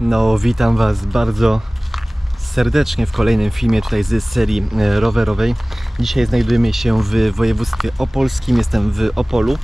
No, witam Was bardzo serdecznie w kolejnym filmie tutaj z serii e, rowerowej. Dzisiaj znajdujemy się w województwie opolskim, jestem w Opolu.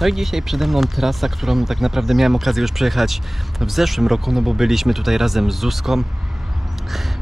No i dzisiaj przede mną trasa, którą tak naprawdę miałem okazję już przejechać w zeszłym roku, no bo byliśmy tutaj razem z Zuską.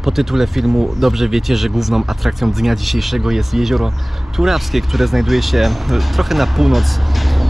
Po tytule filmu dobrze wiecie, że główną atrakcją dnia dzisiejszego jest jezioro Turawskie, które znajduje się trochę na północ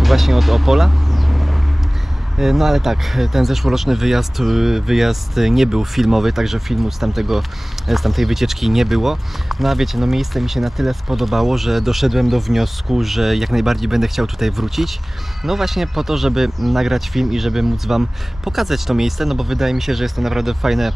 właśnie od Opola. E, No ale tak, ten zeszłoroczny wyjazd, y, wyjazd nie był filmowy, także filmu z, tamtego, z tamtej wycieczki nie było. No a wiecie, no miejsce mi się na tyle spodobało, że doszedłem do wniosku, że jak najbardziej będę chciał tutaj wrócić. No właśnie po to, żeby nagrać film i żeby móc Wam pokazać to miejsce, no bo wydaje mi się, że jest to naprawdę fajne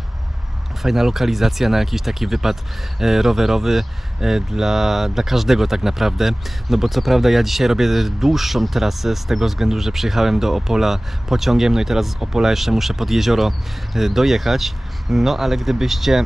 fajna lokalizacja na jakiś taki wypad e, rowerowy e, dla, dla każdego tak naprawdę. No bo co prawda ja dzisiaj robię dłuższą trasę z tego względu, że przyjechałem do Opola pociągiem, no i teraz z Opola jeszcze muszę pod jezioro e, dojechać. No ale gdybyście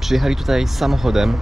przyjechali tutaj samochodem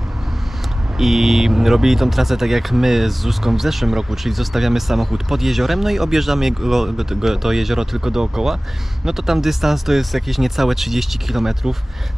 i robili tą trasę tak jak my z Zuską w zeszłym roku, czyli zostawiamy samochód pod jeziorem, no i objeżdżamy go, go, to jezioro tylko dookoła, no to tam dystans to jest jakieś niecałe 30 km,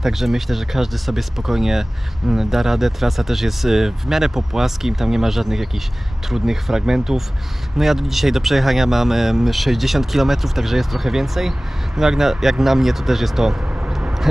także myślę, że każdy sobie spokojnie mm, da radę. Trasa też jest y, w miarę po płaskim, tam nie ma żadnych jakichś trudnych fragmentów. No ja dzisiaj do przejechania mam em, 60 km, także jest trochę więcej. No jak na, jak na mnie to też jest to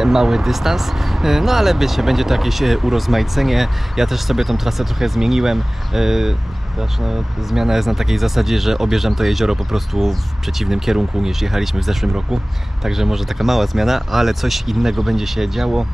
mały dystans, E, no ale wiecie, będzie to jakieś e, urozmaicenie. Ja też sobie tą trasę trochę zmieniłem. E, Znaczy, no, zmiana jest na takiej zasadzie, że obierzam to jezioro po prostu w przeciwnym kierunku niż jechaliśmy w zeszłym roku. Także może taka mała zmiana, ale coś innego będzie się działo.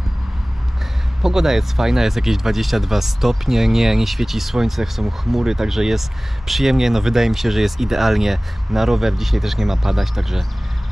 Pogoda jest fajna, jest jakieś 22 stopnie, nie, nie świeci słońce, są chmury, także jest przyjemnie. No wydaje mi się, że jest idealnie na rower. Dzisiaj też nie ma padać, także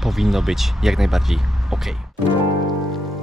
powinno być jak najbardziej ok. No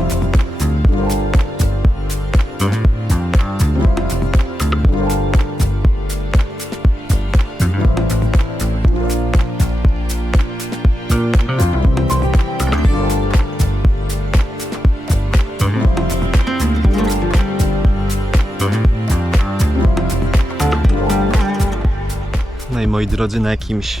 moi drodzy, na jakimś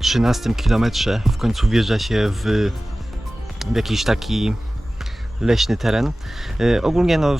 13 kilometrze w końcu wjeżdża się w, w jakiś taki leśny teren. E, ogólnie no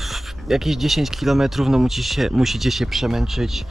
jakieś 10 km no musi się, musicie się przemęczyć.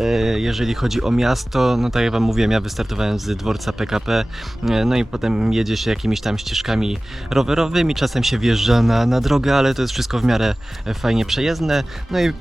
E, jeżeli chodzi o miasto, no tak jak Wam mówiłem, ja wystartowałem z dworca PKP, e, no i potem jedzie się jakimiś tam ścieżkami rowerowymi, czasem się wjeżdża na, na drogę, ale to jest wszystko w miarę fajnie przejezdne. No i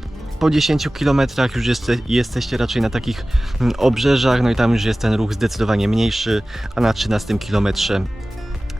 po 10 kilometrach już jeste, jesteście raczej na takich mm, obrzeżach, no i tam już jest ten ruch zdecydowanie mniejszy, a na 13 kilometrze,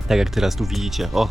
tak jak teraz tu widzicie, o,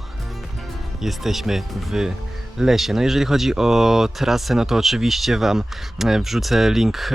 jesteśmy w lesie. No jeżeli chodzi o trasę, no to oczywiście Wam e, wrzucę link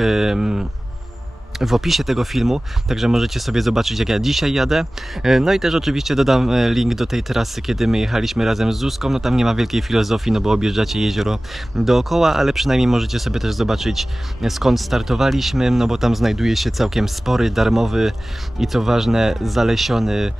w opisie tego filmu, także możecie sobie zobaczyć jak ja dzisiaj jadę. E, No i też oczywiście dodam e, link do tej trasy, kiedy my jechaliśmy razem z Zuską. No tam nie ma wielkiej filozofii, no bo objeżdżacie jezioro dookoła, ale przynajmniej możecie sobie też zobaczyć e, skąd startowaliśmy, no bo tam znajduje się całkiem spory, darmowy i co ważne zalesiony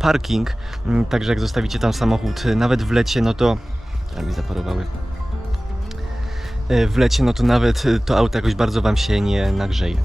parking. Mm, Także jak zostawicie tam samochód nawet w lecie, no to... A mi zaparowały. W lecie, no to nawet to auto jakoś bardzo Wam się nie nagrzeje.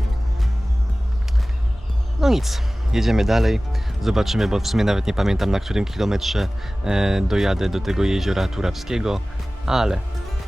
No nic, jedziemy dalej. Zobaczymy, bo w sumie nawet nie pamiętam na którym kilometrze e, dojadę do tego jeziora Turawskiego, ale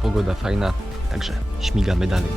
pogoda fajna, także śmigamy dalej.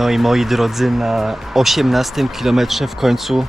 No i moi drodzy, na 18 kilometrze w końcu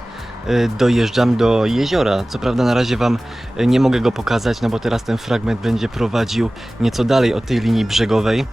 y, dojeżdżam do jeziora. Co prawda na razie Wam y, nie mogę go pokazać, no bo teraz ten fragment będzie prowadził nieco dalej od tej linii brzegowej.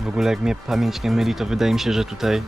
W ogóle jak mnie pamięć nie myli, to wydaje mi się, że tutaj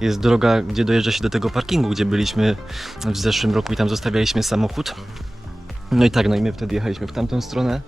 jest droga, gdzie dojeżdża się do tego parkingu, gdzie byliśmy w zeszłym roku i tam zostawialiśmy samochód. No i tak, no i my wtedy jechaliśmy w tamtą stronę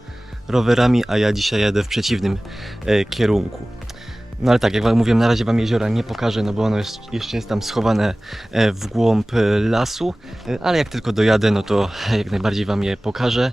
rowerami, a ja dzisiaj jadę w przeciwnym e, kierunku. No ale tak, jak wam mówiłem, na razie wam jeziora nie pokażę, no bo ono jest, jeszcze jest tam schowane e, w głąb e, lasu, e, ale jak tylko dojadę, no to jak najbardziej wam je pokażę.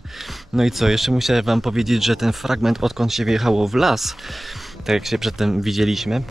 No i co, jeszcze musiałem wam powiedzieć, że ten fragment odkąd się wjechało w las, tak jak się przedtem widzieliśmy,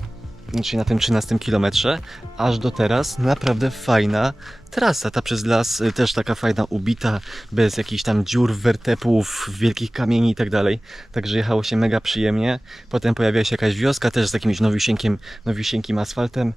czyli na tym 13 kilometrze, aż do teraz naprawdę fajna trasa. Ta przez las y, też taka fajna, ubita, bez jakichś tam dziur, wertepów, wielkich kamieni i tak dalej. Także jechało się mega przyjemnie. Potem pojawiła się jakaś wioska też z jakimś nowisieńkim, nowisieńkim asfaltem.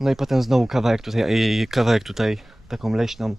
No i potem znowu kawałek tutaj, y, kawałek tutaj taką leśną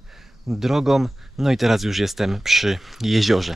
drogą. No i teraz już jestem przy jeziorze.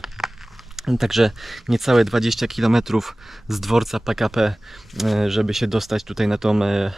Także niecałe 20 km z dworca PKP, e, żeby się dostać tutaj na tą e,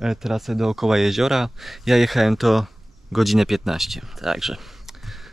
e, trasę dookoła jeziora. Ja jechałem to godzinę 15, także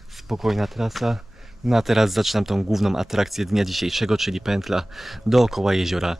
spokojna trasa. No a teraz zaczynam tą główną atrakcję dnia dzisiejszego, czyli pętla dookoła jeziora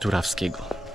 Turawskiego.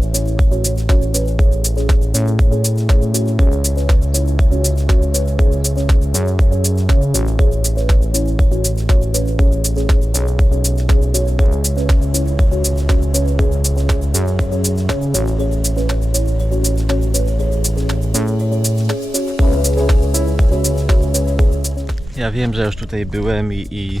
Wiem, że już tutaj byłem i, i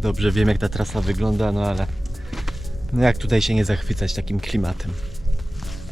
dobrze wiem jak ta trasa wygląda, no ale no jak tutaj się nie zachwycać takim klimatem.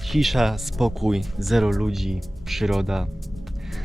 Cisza, spokój, zero ludzi, przyroda.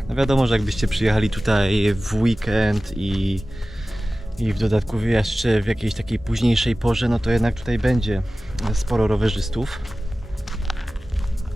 No wiadomo, że jakbyście przyjechali tutaj w weekend i, i w dodatku jeszcze w jakiejś takiej późniejszej porze, no to jednak tutaj będzie sporo rowerzystów.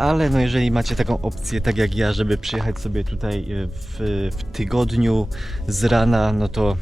Ale no jeżeli macie taką opcję, tak jak ja, żeby przyjechać sobie tutaj e, w, w tygodniu z rana, no to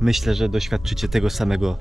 myślę, że doświadczycie tego samego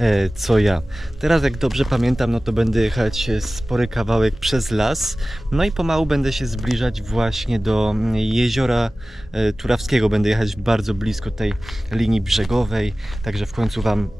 e, co ja. Teraz jak dobrze pamiętam, no to będę jechać spory kawałek przez las, no i pomału będę się zbliżać właśnie do mm, jeziora e, Turawskiego. Będę jechać bardzo blisko tej linii brzegowej, także w końcu Wam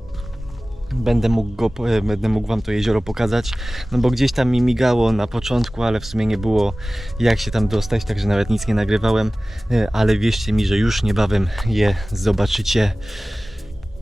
będę mógł, go, e, będę mógł Wam to jezioro pokazać, no bo gdzieś tam mi migało na początku, ale w sumie nie było jak się tam dostać, także nawet nic nie nagrywałem, e, ale wierzcie mi, że już niebawem je zobaczycie,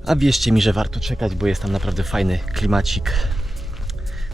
a wierzcie mi, że warto czekać, bo jest tam naprawdę fajny klimacik.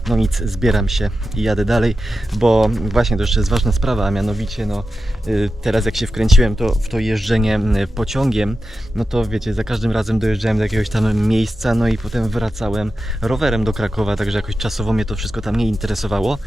No nic, zbieram się i jadę dalej, bo właśnie to jeszcze jest ważna sprawa, a mianowicie no y, teraz jak się wkręciłem to, w to jeżdżenie y, pociągiem, no to wiecie, za każdym razem dojeżdżałem do jakiegoś tam miejsca, no i potem wracałem rowerem do Krakowa, także jakoś czasowo mnie to wszystko tam nie interesowało.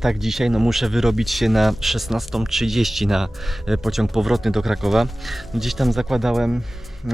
Tak dzisiaj no muszę wyrobić się na 16.30 na y, pociąg powrotny do Krakowa. Gdzieś tam zakładałem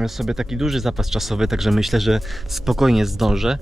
sobie taki duży zapas czasowy, także myślę, że spokojnie zdążę.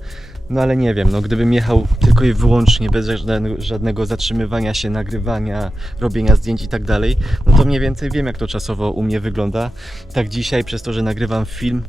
No ale nie wiem, no gdybym jechał tylko i wyłącznie bez żadnego, zatrzymywania się, nagrywania, robienia zdjęć i tak dalej, no to mniej więcej wiem jak to czasowo u mnie wygląda. Tak dzisiaj, przez to, że nagrywam film,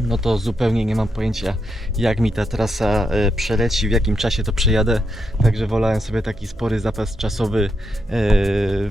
no to zupełnie nie mam pojęcia jak mi ta trasa e, przeleci, w jakim czasie to przejadę, także wolałem sobie taki spory zapas czasowy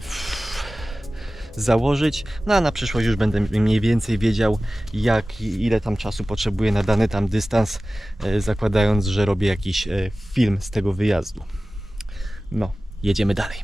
w- założyć, no a na przyszłość już będę mniej więcej wiedział jak i ile tam czasu potrzebuję na dany tam dystans, e, zakładając, że robię jakiś e, film z tego wyjazdu. No, jedziemy dalej.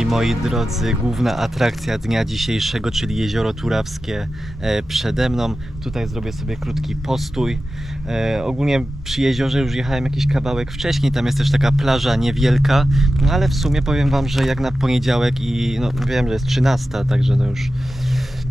I moi drodzy, główna atrakcja dnia dzisiejszego, czyli jezioro Turawskie e, przede mną. Tutaj zrobię sobie krótki postój. E, ogólnie przy jeziorze już jechałem jakiś kawałek wcześniej, tam jest też taka plaża niewielka, no ale w sumie powiem Wam, że jak na poniedziałek i no wiem, że jest 13, także no już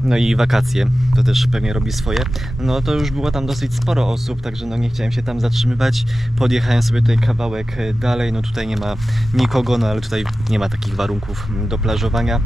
no i wakacje, to też pewnie robi swoje. No to już było tam dosyć sporo osób, także no nie chciałem się tam zatrzymywać. Podjechałem sobie tutaj kawałek e, dalej, no tutaj nie ma nikogo, no ale tutaj nie ma takich warunków mm, do plażowania.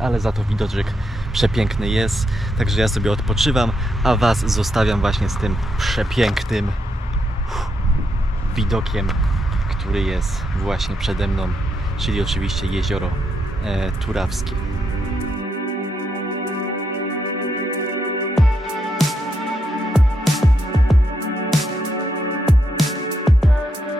Ale za to widoczek przepiękny jest, także ja sobie odpoczywam, a Was zostawiam właśnie z tym przepięknym widokiem, który jest właśnie przede mną, czyli oczywiście jezioro e, Turawskie.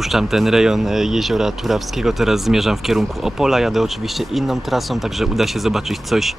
Opuszczam ten rejon e, jeziora Turawskiego, teraz zmierzam w kierunku Opola, jadę oczywiście inną trasą, także uda się zobaczyć coś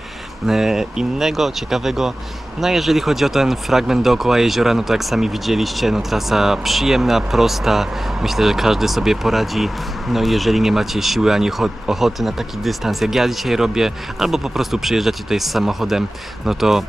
e, innego, ciekawego. No a jeżeli chodzi o ten fragment dookoła jeziora, no to jak sami widzieliście, no trasa przyjemna, prosta, myślę, że każdy sobie poradzi. No jeżeli nie macie siły ani ocho- ochoty na taki dystans jak ja dzisiaj robię, albo po prostu przyjeżdżacie tutaj z samochodem, no to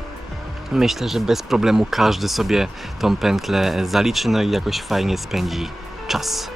Myślę, że bez problemu każdy sobie tą pętlę zaliczy, no i jakoś fajnie spędzi czas.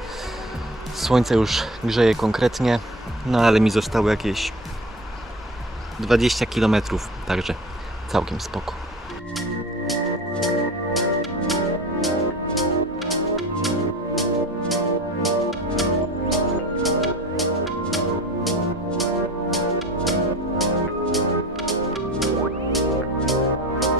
Słońce już grzeje konkretnie, no ale mi zostało jakieś 20 km, także całkiem spoko.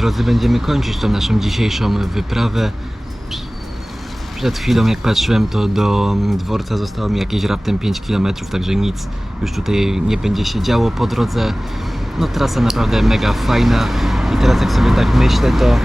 Drodzy, będziemy kończyć tą naszą dzisiejszą wyprawę. Przed chwilą jak patrzyłem to do dworca zostało mi jakieś raptem 5 km, także nic już tutaj nie będzie się działo po drodze. No trasa naprawdę mega fajna i teraz jak sobie tak myślę to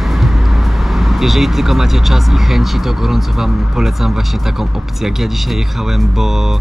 jeżeli tylko macie czas i chęci, to gorąco Wam polecam właśnie taką opcję, jak ja dzisiaj jechałem, bo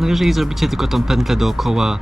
no jeżeli zrobicie tylko tą pętlę dookoła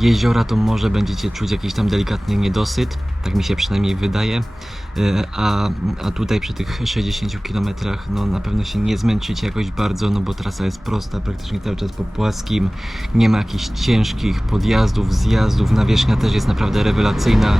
jeziora, to może będziecie czuć jakiś tam delikatny niedosyt, tak mi się przynajmniej wydaje, e, a, a tutaj przy tych 60 km no na pewno się nie zmęczycie jakoś bardzo, no bo trasa jest prosta, praktycznie cały czas po płaskim, nie ma jakichś ciężkich podjazdów, zjazdów, nawierzchnia też jest naprawdę rewelacyjna,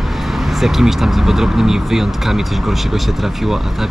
z jakimiś tam tylko drobnymi wyjątkami coś gorszego się trafiło, a tak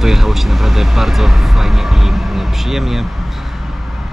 dojechało się naprawdę bardzo fajnie i e, przyjemnie.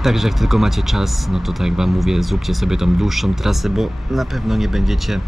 Także jak tylko macie czas, no to tak jak Wam mówię, zróbcie sobie tą dłuższą trasę, bo na pewno nie będziecie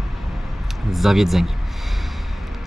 zawiedzeni.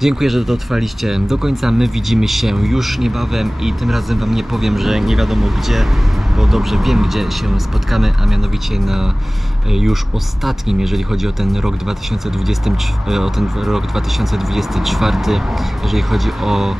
Dziękuję, że dotrwaliście do końca. My widzimy się już niebawem i tym razem Wam nie powiem, że nie wiadomo gdzie, bo dobrze wiem, gdzie się spotkamy, a mianowicie na e, już ostatnim, jeżeli chodzi o ten rok 2020, e, o ten rok 2024, jeżeli chodzi o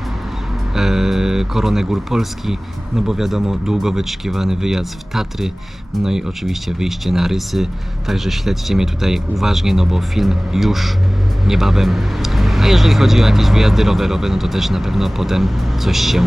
Koronę Gór Polski, no bo wiadomo, długo wyczekiwany wyjazd w Tatry, no i oczywiście wyjście na Rysy, także śledźcie mnie tutaj uważnie, no bo film już niebawem. A jeżeli chodzi o jakieś wyjazdy rowerowe, no to też na pewno potem coś się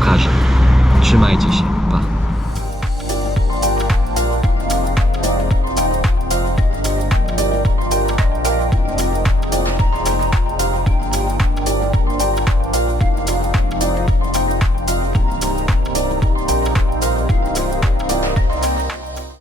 ukaże. Trzymajcie się.